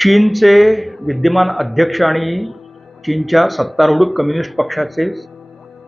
चीनचे विद्यमान अध्यक्ष आणि चीनच्या सत्तारूढ कम्युनिस्ट पक्षाचे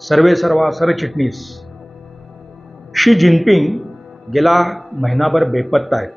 सर्वेसर्वा सरचिटणीस शी जिनपिंग गेला महिनाभर बेपत्ता आहेत.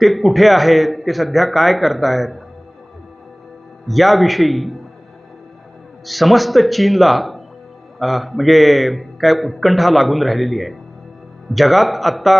ते कुठे आहेत? ते सध्या काय करतायत? याविषयी समस्त चीनला म्हणजे काय उत्कंठा लागून राहिलेली आहे. जगात आत्ता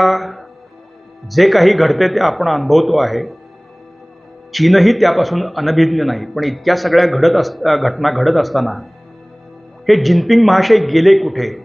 जे काही घडते ते आपण अनुभवतो आहे. चीनही त्यापासून अनभिज्ञ नाही पण इतक्या सगळ्या घडत अस घटना घडत असताना हे जिनपिंग महाशय गेले कुठे?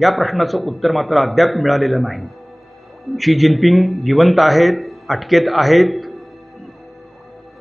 या प्रश्नाचं उत्तर मात्र अद्याप मिळालेलं नाही. शी जिनपिंग जिवंत आहेत अटकेत आहेत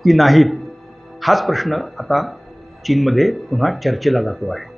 की नाहीत हाच प्रश्न आता चीनमध्ये पुन्हा चर्चेला जातो आहे.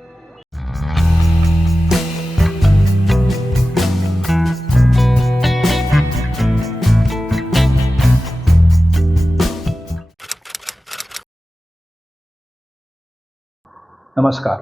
नमस्कार.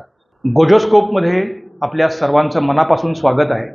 गोजोस्कोपमध्ये आपल्या सर्वांचं मनापासून स्वागत आहे.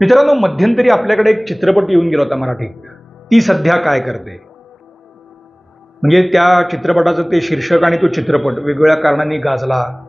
मित्रांनो मध्यंतरी आपल्याकडे एक चित्रपट येऊन गेला होता मराठीत. ती सध्या काय करते? म्हणजे त्या चित्रपटाचं ते शीर्षक आणि तो चित्रपट वेगवेगळ्या कारणांनी गाजला.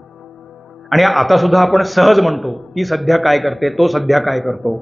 आणि आता सुद्धा आपण सहज म्हणतो ती सध्या काय करते तो सध्या काय करतो.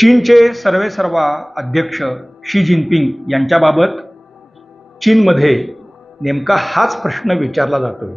चीनचे सर्वे सर्वा अध्यक्ष शी जिनपिंग यांच्याबाबत चीनमध्ये नेमका हाच प्रश्न विचारला जातोय.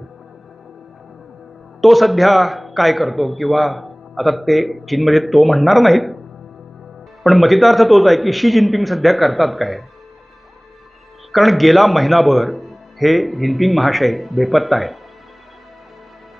तो सध्या काय करतो किंवा आता ते चीनमध्ये तो म्हणणार नाहीत पण मतितार्थ तोच आहे की शी जिनपिंग सध्या करतात काय? कारण गेला महिनाभर हे जिनपिंग महाशय बेपत्ता आहेत.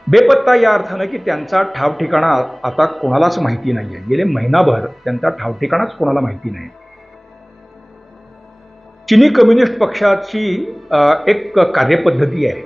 बेपत्ता या अर्थानं की त्यांचा ठाव ठिकाणा आता कोणालाच माहिती नाही आहे गेले महिनाभर त्यांचा ठाव ठिकाणाच कोणाला माहिती नाही चिनी कम्युनिस्ट पक्षाची एक कार्यपद्धती आहे.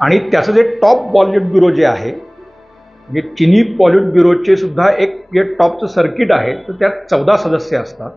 आणि त्याचं जे टॉप बॉलिवूड ब्युरो जे आहे म्हणजे चिनी बॉलिवूड ब्युरोचे सुद्धा एक जे टॉपचं सर्किट आहे तर त्यात चौदा सदस्य असतात.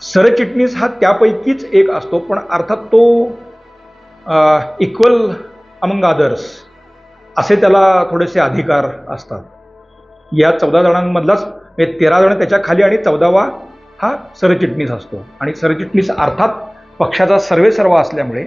सरचिटणीस हा त्यापैकीच एक असतो पण अर्थात तो इक्वल अमंग अदर्स असे त्याला थोडेसे अधिकार असतात. या चौदा जणांमधलाच म्हणजे तेरा जण त्याच्याखाली आणि चौदावा हा सरचिटणीस असतो. आणि सरचिटणीस अर्थात पक्षाचा सर्वे सर्व असल्यामुळे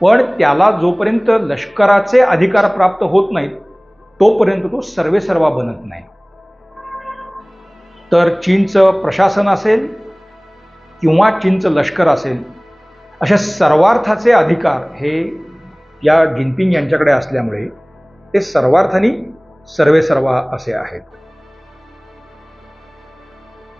पण त्याला जोपर्यंत लष्कराचे अधिकार प्राप्त होत नाहीत तोपर्यंत तो सर्वे सर्वा बनत नाही. तर चीनचं प्रशासन असेल किंवा चीनचं लष्कर असेल अशा सर्वार्थाचे अधिकार हे या जिनपिंग यांच्याकडे असल्यामुळे ते सर्वार्थाने सर्वे सर्वा असे आहेत.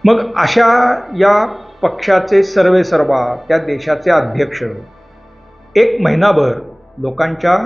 मग अशा या पक्षाचे सर्वे सर्वा त्या देशाचे अध्यक्ष एक महिनाभर लोकांच्या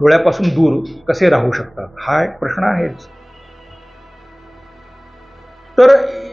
डोळ्यापासून दूर कसे राहू शकतात? हा एक प्रश्न आहेच. तर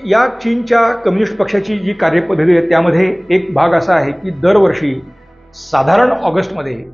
या चीनच्या कम्युनिस्ट पक्षाची जी कार्यपद्धती आहे त्यामध्ये एक भाग असा आहे की दरवर्षी साधारण ऑगस्टमध्ये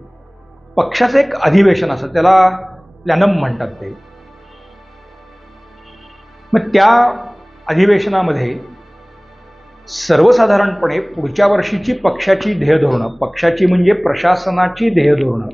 पक्षाचं एक अधिवेशन असतं त्याला प्लॅनम म्हणतात ते. मग त्या अधिवेशनामध्ये सर्वसाधारणपणे पुढच्या वर्षीची पक्षाची ध्येयधोरणं पक्षाची म्हणजे प्रशासनाची ध्येयधोरणं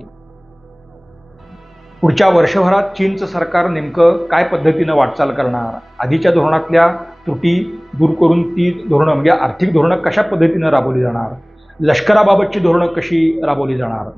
पुढच्या वर्षभरात चीनचं सरकार नेमकं काय पद्धतीनं वाटचाल करणार? आधीच्या धोरणातल्या त्रुटी दूर करून ती धोरणं म्हणजे आर्थिक धोरणं कशा पद्धतीनं राबवली जाणार? लष्कराबाबतची धोरणं कशी राबवली जाणार?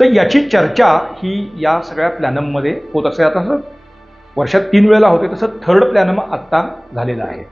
तर याची चर्चा ही या सगळ्या प्लॅनममध्ये होत असते. आता वर्षात तीन वेळेला होते तसं थर्ड प्लॅनम आत्ता झालेलं आहे.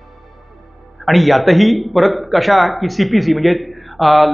आणि यातही परत कशा की सी पी सी म्हणजे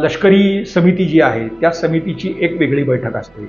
लष्करी समिती जी आहे त्या समितीची एक वेगळी बैठक असते.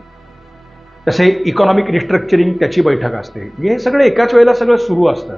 तसे इकॉनॉमिक रिस्ट्रक्चरिंग त्याची बैठक असते. हे सगळं एकाच वेळेला सगळं सुरू असतं.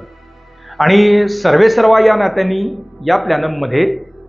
आणि सर्वे सर्वा या नात्यांनी या प्लॅनममध्ये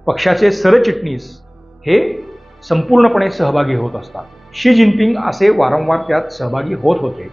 पक्षाचे सरचिटणीस हे संपूर्णपणे सहभागी होत असतात. शी जिनपिंग असे वारंवार त्यात सहभागी होत होते.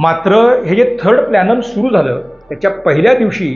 मात्र हे जे थर्ड प्लॅनम सुरू झालं त्याच्या पहिल्या दिवशी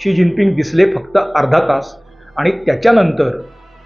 शी जिनपिंग दिसले फक्त अर्धा तास. आणि त्याच्यानंतर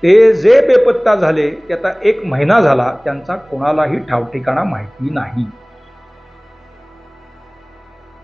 ते जे बेपत्ता झाले ते आता एक महिना झाला त्यांचा कोणालाही ठावठिकाणा माहिती नाही.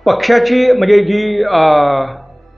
पक्षाची म्हणजे जी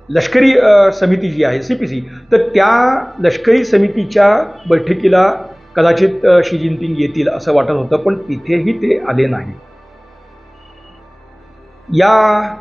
लष्करी समिती जी आहे सी पी सी तर त्या लष्करी समितीच्या बैठकीला कदाचित शी जिनपिंग येतील असं वाटत होतं पण तिथेही ते आले नाही. या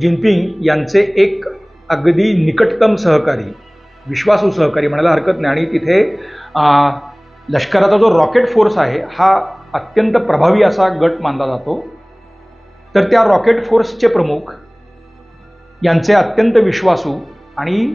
जिनपिंग यांचे एक अगदी निकटतम सहकारी विश्वासू सहकारी म्हणायला हरकत नाही. आणि तिथे लष्कराचा जो रॉकेट फोर्स आहे हा अत्यंत प्रभावी असा गट मानला जातो. तर त्या रॉकेट फोर्सचे प्रमुख यांचे अत्यंत विश्वासू आणि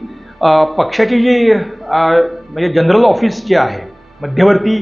पक्षाची जी म्हणजे जनरल ऑफिस जे आहे मध्यवर्ती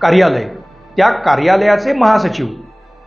कार्यालय त्या कार्यालयाचे महासचिव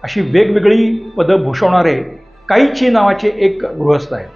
अशी वेगवेगळी पदं भूषवणारे काईची नावाचे एक गृहस्थ आहेत.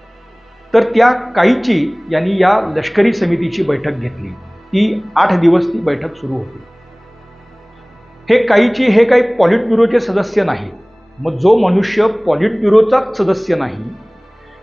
तर त्या काईची यांनी या लष्करी समितीची बैठक घेतली. ती आठ दिवस ती बैठक सुरू होती. हे काहीची हे काही पॉलिट ब्युरोचे सदस्य नाही. मग जो मनुष्य पॉलिट ब्युरोचाच सदस्य नाही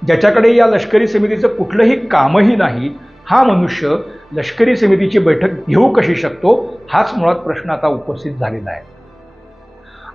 ज्याच्याकडे या लष्करी समितीचं कुठलंही कामही नाही हा मनुष्य लष्करी समितीची बैठक घेऊ कशी शकतो हाच मुळात प्रश्न आता उपस्थित झालेला आहे.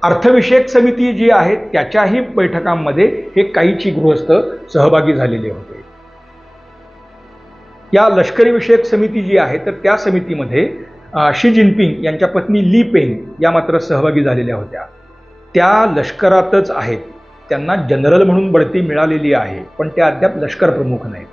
अर्थविषयक समिती जी आहे त्याच्याही बैठकांमध्ये हे काहीची गृहस्थ सहभागी झालेले होते. या लष्करी विषयक समिती जी आहे तर त्या समितीमध्ये शी जिनपिंग यांच्या पत्नी ली पेंग या मात्र सहभागी झालेल्या होत्या. त्या लष्करातच आहेत. त्यांना जनरल म्हणून बढती मिळालेली आहे पण त्या अद्याप लष्कर प्रमुख नाहीत.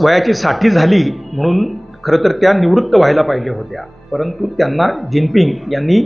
वयाची साठी झाली म्हणून खरं तर त्या निवृत्त व्हायला पाहिजे होत्या परंतु त्यांना जिनपिंग यांनी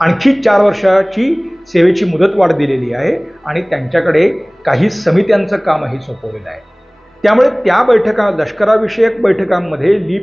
आणखी चार वर्षाची सेवेची मुदतवाढ दिलेली आहे आणि त्यांच्याकडे काही समित्यांचं कामही सोपवलेलं आहे. त्यामुळे त्या बैठका लष्कराविषयक बैठकांमध्ये ली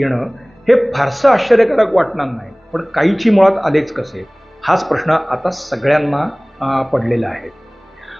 येणं हे फारसं आश्चर्यकारक वाटणार नाही. पण काहीची मुळात आलेच कसे? हाच प्रश्न आता सगळ्यांना पडलेला आहे.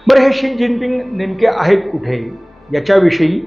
बरं हे शी जिनपिंग नेमके आहेत कुठे? याच्याविषयी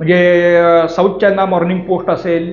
म्हणजे साऊथ चायना मॉर्निंग पोस्ट असेल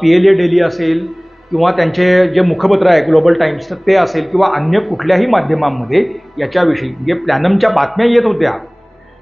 पी एल ए डेली असेल किंवा त्यांचे जे मुखपत्र आहे ग्लोबल टाईम्स ते असेल किंवा अन्य कुठल्याही माध्यमांमध्ये याच्याविषयी. म्हणजे प्लॅनमच्या बातम्या येत होत्या.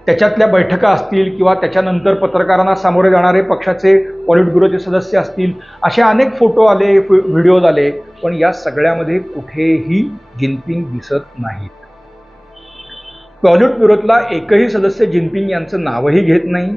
त्याच्यातल्या बैठका असतील किंवा त्याच्यानंतर पत्रकारांना सामोरे जाणारे पक्षाचे पॉलिट ब्युरोचे सदस्य असतील असे अनेक फोटो आले व्हिडिओज आले पण या सगळ्यामध्ये कुठेही जिनपिंग दिसत नाहीत. पॉलिट ब्युरोतला एकही सदस्य जिनपिंग यांचं नावही घेत नाही.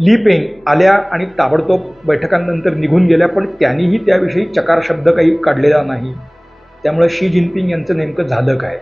ली पेंग आल्या आणि ताबडतोब बैठकांनंतर निघून गेल्या पण त्यांनीही त्याविषयी चकार शब्द काही काढलेला नाही. त्यामुळे शी जिनपिंग यांचं नेमकं झालं काय?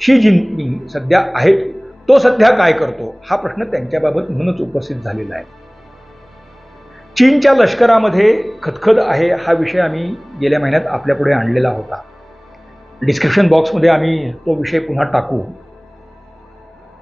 शी जिनपिंग सध्या आहेत. तो सध्या काय करतो? हा प्रश्न त्यांच्याबाबत म्हणूनच उपस्थित झालेला आहे. चीनच्या लष्करामध्ये खदखद आहे हा विषय आम्ही गेल्या महिन्यात आपल्यापुढे आणलेला होता. डिस्क्रिप्शन बॉक्समध्ये आम्ही तो विषय पुन्हा टाकू.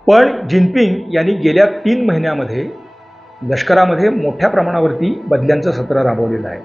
पण जिनपिंग यांनी गेल्या तीन महिन्यामध्ये लष्करामध्ये मोठ्या प्रमाणावरती बदल्यांचं सत्र राबवलेलं आहे.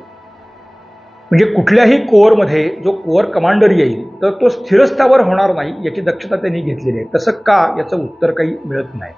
म्हणजे कुठल्याही कोअरमध्ये जो कोअर कमांडर येईल तर तो स्थिरस्थावर होणार नाही याची दक्षता त्यांनी घेतलेली आहे. तसं का याचं उत्तर काही मिळत नाही.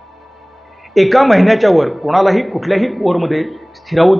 एका महिन्याच्या वर कोणालाही कुठल्याही कोअरमध्ये स्थिरावू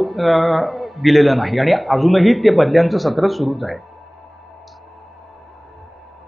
दिलेलं नाही आणि अजूनही ते बदल्यांचं सत्र सुरूच आहे.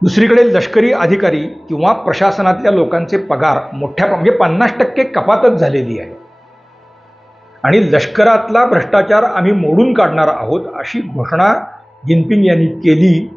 दुसरीकडे लष्करी अधिकारी किंवा प्रशासनातल्या लोकांचे पगार मोठ्या म्हणजे पन्नास टक्के कपातच झालेली आहे. आणि लष्करातला भ्रष्टाचार आम्ही मोडून काढणार आहोत अशी घोषणा जिनपिंग यांनी केली.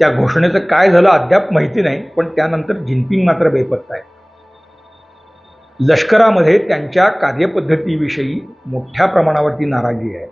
त्या घोषणेचं काय झालं अद्याप माहिती नाही पण त्यानंतर जिनपिंग मात्र बेपत्ता आहे लष्करामध्ये त्यांच्या कार्यपद्धतीविषयी मोठ्या प्रमाणावरती नाराजी आहे.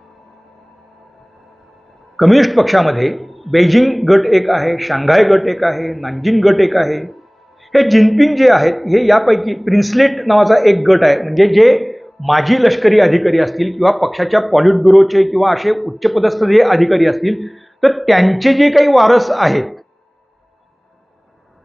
कम्युनिस्ट पक्षामध्ये बेजिंग गट एक आहे शांघाय गट एक आहे नांजिंग गट एक आहे. हे जिनपिंग जे आहेत हे यापैकी प्रिन्सलेट नावाचा एक गट आहे. म्हणजे जे माजी लष्करी अधिकारी असतील किंवा पक्षाच्या पॉलिट ब्युरोचे किंवा असे उच्चपदस्थ जे अधिकारी असतील तर त्यांचे जे काही वारस आहेत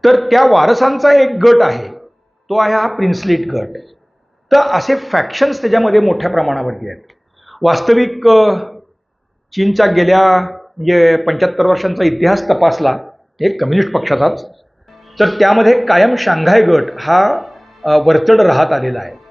तर त्या वारसांचा एक गट आहे. तो आहे हा प्रिन्सलिट गट. तर असे फॅक्शन्स त्याच्यामध्ये मोठ्या प्रमाणावरती आहेत. वास्तविक चीनचा चीनच्या गेल्या म्हणजे पंच्याहत्तर वर्षांचा इतिहास तपासला एक कम्युनिस्ट पक्षाचाच तर त्यामध्ये कायम शांघाय गट हा वरचढ राहत आलेला आहे.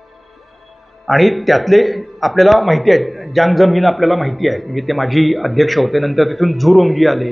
आणि त्यातले आपल्याला माहिती आहेत जांग जमीन आपल्याला माहिती आहे म्हणजे ते माझी अध्यक्ष होते नंतर तिथून झुरोंगी आले.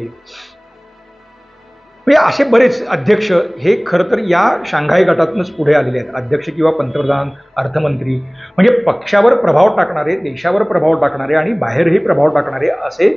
म्हणजे असे बरेच अध्यक्ष हे खरं तर या शांघाय गटातूनच पुढे आलेले आहेत अध्यक्ष किंवा पंतप्रधान अर्थमंत्री. म्हणजे पक्षावर प्रभाव टाकणारे देशावर प्रभाव टाकणारे आणि बाहेरही प्रभाव टाकणारे असे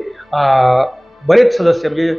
बरेच सदस्य म्हणजे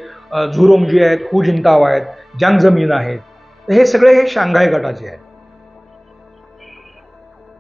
झुरोंगजी आहेत हु जिंताव आहेत जांग जमीन आहेत हे सगळे हे शांघाय गटाचे आहेत.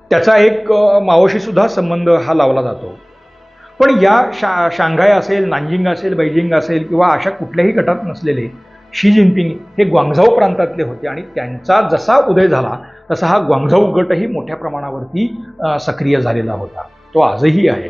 त्याचा एक अं, संबंध हा लावला जातो. पण या शा शांघाय असेल नांजिंग असेल बैजिंग असेल किंवा अशा कुठल्याही गटात नसलेले शी जिनपिंग हे ग्वांगझाऊ प्रांतातले होते आणि त्यांचा जसा उदय झाला तसा हा ग्वांगझाऊ गटही मोठ्या प्रमाणावरती सक्रिय झालेला होता. तो आजही आहे.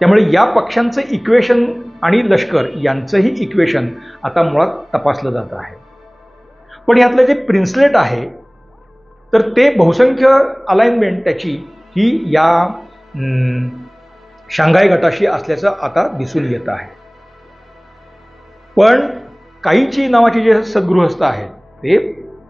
त्यामुळे या पक्षांचं इक्वेशन आणि लष्कर यांचंही इक्वेशन आता मुळात तपासलं जात आहे. पण यातलं जे प्रिन्सलेट आहे तर ते बहुसंख्य अलाइनमेंट त्याची ही या शांघाय गटाशी असल्याचं आता दिसून येत आहे. पण काहीची नावाचे जे सद्गृहस्थ आहेत ते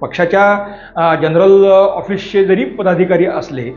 पक्षाच्या जनरल ऑफिसचे जरी पदाधिकारी असले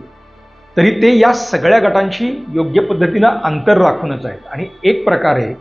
तरी ते या सगळ्या गटांशी योग्य पद्धतीनं अंतर राखूनच आहेत. आणि एक प्रकारे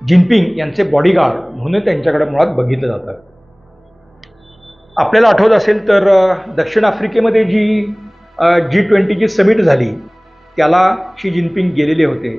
जिनपिंग यांचे बॉडीगार्ड म्हणून त्यांच्याकडे मुळात बघितलं जातं. आपल्याला आठवत असेल तर दक्षिण आफ्रिकेमध्ये जी जी ट्वेंटीची समिट झाली त्याला शी जिनपिंग गेलेले होते.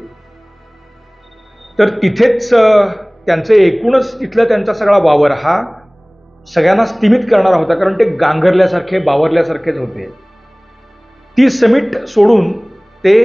तर तिथेच त्यांचं एकूणच तिथला त्यांचा सगळा वावर हा सगळ्यांना स्तिमित करणारा होता कारण ते गांगरल्यासारखे बावरल्यासारखेच होते. ती समिट सोडून ते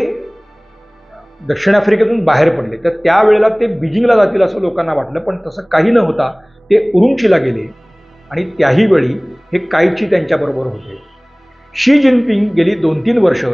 दक्षिण आफ्रिकेतून बाहेर पडले. तर त्यावेळेला ते बीजिंगला जातील असं लोकांना वाटलं पण तसं काही न होता ते उरुंचीला गेले. आणि त्याही वेळी हे कायची त्यांच्याबरोबर होते. शी जिनपिंग गेली दोन तीन वर्ष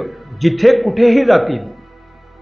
जिथे कुठेही जातील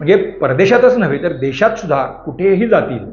म्हणजे परदेशातच नव्हे तर देशात सुद्धा कुठेही जातील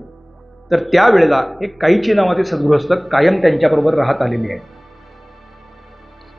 तर त्यावेळेला हे काहीची नावाचे सद्गृहस्थ कायम त्यांच्याबरोबर राहत आलेले आहेत.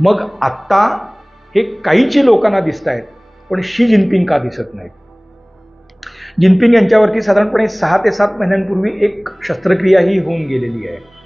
मग आत्ता हे काहीची लोकांना दिसत आहेत पण शी जिनपिंग का दिसत नाहीत? जिनपिंग यांच्यावरती साधारणपणे सहा ते सात महिन्यांपूर्वी एक शस्त्रक्रियाही होऊन गेलेली आहे.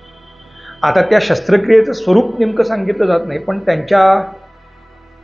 आता त्या शस्त्रक्रियेचं स्वरूप नेमकं सांगितलं जात नाही पण त्यांच्या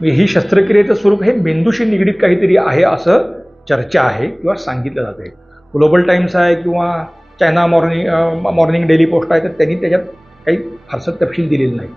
ही शस्त्रक्रियेचं स्वरूप हे मेंदूशी निगडीत काहीतरी आहे असं चर्चा आहे किंवा सांगितलं जाते ग्लोबल टाईम्स आहे किंवा China Morning Morning Daily Post आहे तर त्यांनी त्याच्यात काही फारसं तपशील दिलेलं नाही.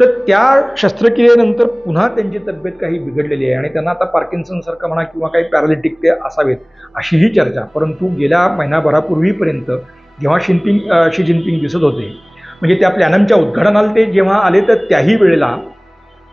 तर त्या शस्त्रक्रियेनंतर पुन्हा त्यांची तब्येत काही बिघडलेली आहे आणि त्यांना आता पार्किन्सनसारखं म्हणा किंवा काही पॅरालिटिक ते असावेत अशीही चर्चा. परंतु गेल्या महिनाभरापूर्वीपर्यंत जेव्हा शिनपिंग शी जिनपिंग दिसत होते म्हणजे त्या प्लॅनमच्या उद्घाटनाला ते जेव्हा आले तर त्याही वेळेला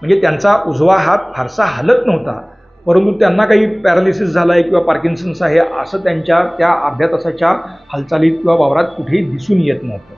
म्हणजे त्यांचा उजवा हात फारसा हलत नव्हता. परंतु त्यांना काही पॅरालिसिस झाला आहे किंवा पार्किन्सन्स आहे असं त्यांच्या त्या अर्ध्या तासाच्या हालचालीत किंवा वावरात कुठेही दिसून येत नव्हतं.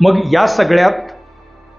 मग या सगळ्यात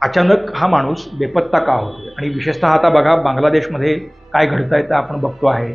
अचानक हा माणूस बेपत्ता का होतोय? आणि विशेषतः आता बघा बांगलादेशमध्ये काय घडत आहे ते आपण बघतो आहे.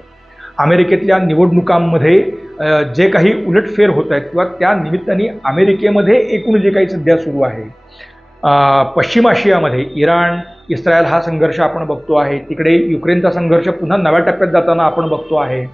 अमेरिकेतल्या निवडणुकांमध्ये जे काही उलटफेर होत आहेत किंवा त्या निमित्ताने अमेरिकेमध्ये एकूण जे काही सध्या सुरू आहे पश्चिम आशियामध्ये इराण इस्रायल हा संघर्ष आपण बघतो आहे तिकडे युक्रेनचा संघर्ष पुन्हा नव्या टप्प्यात जाताना आपण बघतो आहे.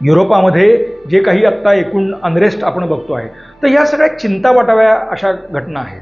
युरोपामध्ये जे काही आत्ता एकूण अनरेस्ट आपण बघतो आहे तर या सगळ्या चिंता वाटाव्या अशा घटना आहेत.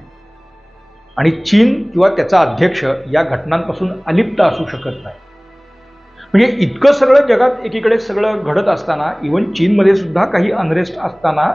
आणि चीन किंवा त्याचा अध्यक्ष या घटनांपासून अलिप्त असू शकत नाही. म्हणजे इतकं सगळं जगात एकीकडे सगळं घडत असताना इवन चीनमध्ये सुद्धा काही अनरेस्ट असताना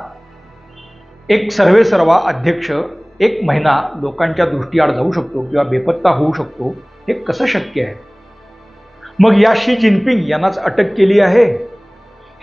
एक सर्वे सर्वा अध्यक्ष एक महिना लोकांच्या दृष्टीआड जाऊ शकतो किंवा बेपत्ता होऊ शकतो हे कसं शक्य आहे? मग या शी जिनपिंग यांनाच अटक केली आहे?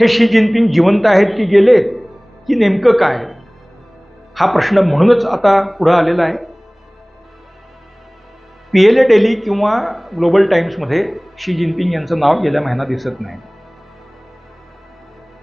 हे शी जिनपिंग जिवंत आहेत की गेलेत? की नेमकं काय? हा प्रश्न म्हणूनच आता पुढं आलेला आहे. पी एल ए डेली किंवा ग्लोबल टाईम्समध्ये शी जिनपिंग यांचं नाव गेल्या महिना दिसत नाही.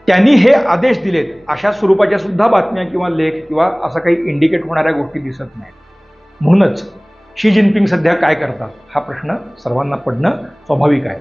त्यांनी हे आदेश दिलेत अशा स्वरूपाच्या सुद्धा बातम्या किंवा लेख किंवा असं काही इंडिकेट होणाऱ्या गोष्टी दिसत नाहीत. म्हणूनच शी जिनपिंग सध्या काय करतात हा प्रश्न सर्वांना पडणं स्वाभाविक आहे.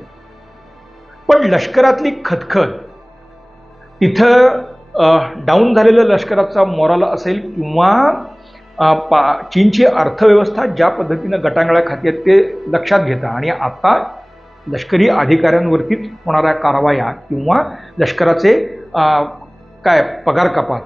पण लष्करातली खतखत तिथं डाऊन झालेलं लष्कराचा मॉरल असेल किंवा पा चीनची अर्थव्यवस्था ज्या पद्धतीनं गटांगळ्या खाती आहेत ते लक्षात घेता आणि आता लष्करी अधिकाऱ्यांवरतीच होणाऱ्या कारवाया किंवा लष्कराचे काय पगार कपात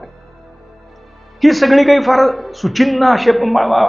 ही सगळी काही फार सुचिन्ह असे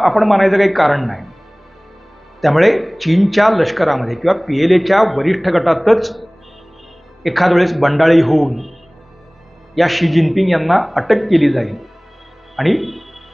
आपण मानायचं काही कारण नाही. त्यामुळे चीनच्या लष्करामध्ये किंवा पी एल एच्या वरिष्ठ गटातच एखाद वेळेस बंडाळी होऊन या शी जिनपिंग यांना अटक केली जाईल आणि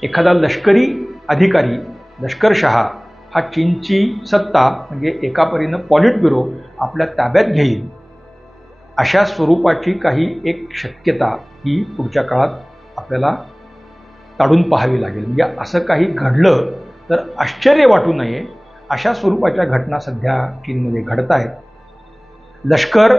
एखादा लष्करी अधिकारी लष्करशहा हा चीनची सत्ता म्हणजे एका परीनं पॉलिट ब्युरो आपल्या ताब्यात घेईल. अशा स्वरूपाची काही एक शक्यता ही पुढच्या काळात आपल्याला काढून पाहावी लागेल. म्हणजे असं काही घडलं तर आश्चर्य वाटू नये. अशा स्वरूपाच्या घटना सध्या चीनमध्ये घडत आहेत. लष्कर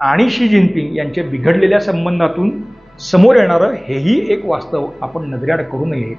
आणि शी जिनपिंग यांच्या बिघडलेल्या संबंधातून समोर येणारं हेही एक वास्तव आपण नजरेआड करू नये.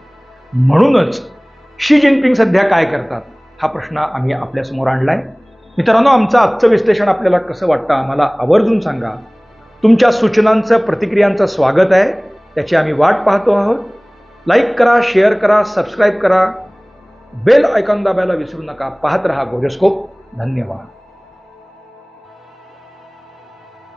म्हणूनच शी जिनपिंग सध्या काय करतात हा प्रश्न आम्ही आपल्यासमोर आणलाय. मित्रांनो आमचं आजचं विश्लेषण आपल्याला कसं वाटतं आम्हाला आवर्जून सांगा. तुमच्या सूचनांचं प्रतिक्रियांचं स्वागत आहे. त्याची आम्ही वाट पाहतो आहोत. लाईक करा शेअर करा सबस्क्राईब करा. बेल आयकॉन दाबायला विसरू नका. पाहत रहा गोरेस्कोप धन्यवाद.